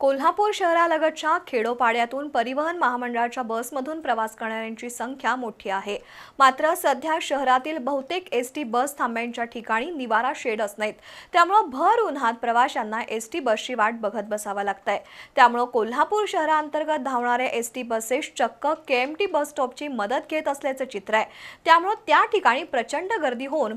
कोल्हापूर शहरालगतच्या खेडोपाड्यातून परिवहन महामंडळाच्या बसमधून प्रवास करणाऱ्यांची संख्या मोठी आहे. मात्र सध्या शहरातील बहुतेक एस टी बस थांब्यांच्या ठिकाणी निवारा शेडच नाहीत. त्यामुळं भर उन्हात प्रवाशांना एस टी बसची वाट बघत बसावं लागतंय. त्यामुळं कोल्हापूर शहरांतर्गत धावणाऱ्या एस टी बसेस चक्क के एम टी बस स्टॉपची मदत घेत असल्याचं चित्र आहे. त्यामुळं त्या ठिकाणी प्रचंड गर्दी होऊन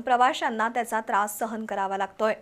प्रवाशांना त्याचा त्रास सहन करावा लागतोय.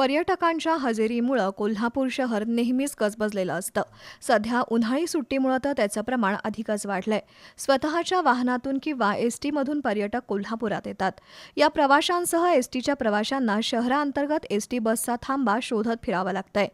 पर्यटकांच्या हजेरीमुळं कोल्हापूर शहर नेहमीच गजबजलेलं असतं. सध्या उन्हाळी सुट्टीमुळं तर त्याचं प्रमाण अधिकच वाढलंय. स्वतःच्या वाहनातून किंवा एस टीमधून पर्यटक कोल्हापुरात येतात. या प्रवाशांसह एस टीच्या प्रवाशांना शहरांतर्गत एस टी बसचा थांबा शोधत फिरावं लागतंय.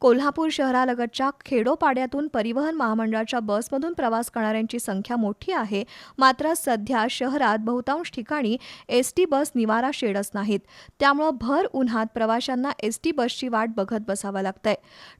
कोल्हापूर शहरालगतच्या खेडोपाड्यातून परिवहन महामंडळाच्या बसमधून प्रवास करणाऱ्यांची संख्या मोठी आहे. मात्र सध्या शहरात बहुतांश ठिकाणी एस टी बस निवारा शेडच नाहीत. त्यामुळं भर उन्हात प्रवाशांना एस टी बसची वाट बघत बसावं लागतंय.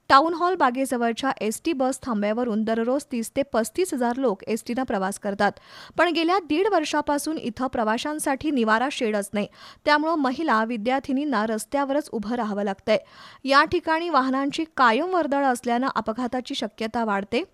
टाउन हॉल बागेजवळच्या एस टी बस थांब्यावरून दररोज तीस ते पस्तीस हजार लोक एस टीनं प्रवास करतात. पण गेल्या दीड वर्षापासून इथं प्रवाशांसाठी निवारा शेडच नाही. त्यामुळं महिला विद्यार्थिनींना रस्त्यावरच उभं राहावं लागतंय. या ठिकाणी वाहनांची कायम वर्दळ असल्यानं अपघाताची शक्यता वाढते.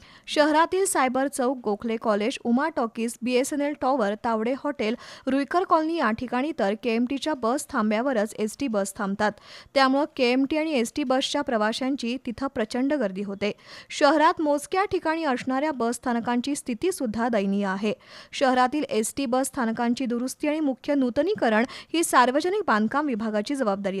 शहरातील cyber Chowk Gokhale college Uma talkies B S N L tower Tawde hotel Ruikar colony या ठिकाणी तर के एम टीच्या बस थांब्यावरच एस टी बस थांबतात. त्यामुळं के एम टी आणि एस टी बसच्या प्रवाशांची तिथं प्रचंड गर्दी होते. शहरात मोजक्या ठिकाणी असणाऱ्या बस स्थानकांची स्थिती सुद्धा दयनीय आहे. शहरातील एस टी बस स्थानकांची दुरुस्ती आणि मुख्य नूतनीकरण ही सार्वजनिक बांधकाम विभागाची जबाबदारी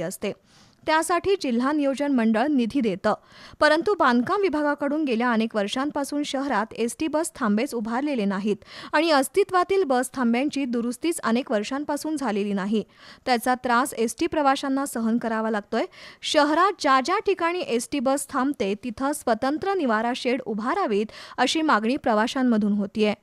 असते. त्यासाठी जिल्हा नियोजन मंडळ निधी देतं. परंतु बांधकाम विभागाकडून गेल्या अनेक वर्षांपासून शहरात एस टी बस थांबेच उभारलेले नाहीत आणि अस्तित्वातील बस थांब्यांची दुरुस्तीच अनेक वर्षांपासून झालेली नाही. त्याचा त्रास एस टी प्रवाशांना सहन करावा लागतोय. शहरात ज्या ज्या ठिकाणी एस टी बस थांबते तिथं स्वतंत्र निवारा शेड उभारावीत अशी मागणी प्रवाशांमधून होतीये.